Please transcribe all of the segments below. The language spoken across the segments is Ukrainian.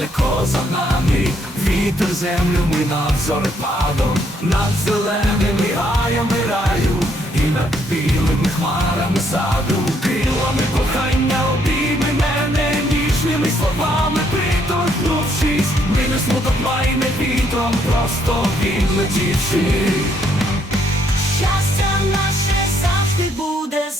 далеко за нами, вітер землю ми над зорепадом, над зеленими гаями раю, і над білими хмарами саду, крилами кохання обійми мене, ніжними словами приторкнувшись, ми не смуток майне вітром, просто відлетівши.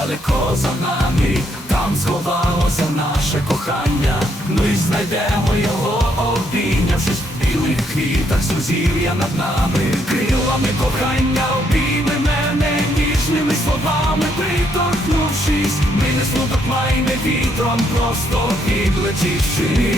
Далеко, за нами, там сховалося наше кохання. Ми знайдемо його, обійнявшись в білих квітах сузір'я над нами, крилами кохання обійми мене, ніжними словами приторкнувшись, ми не смуток майне вітром, просто відлетівши.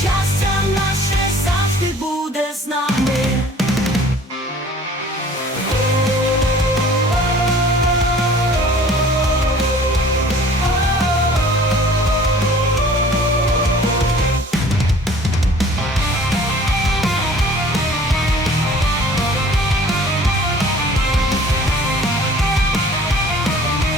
Щастя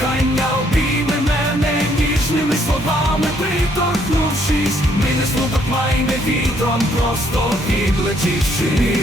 кохання обійми мене, ніжними словами приторкнувшись, ми не смуток майне вітром, просто відлетівши.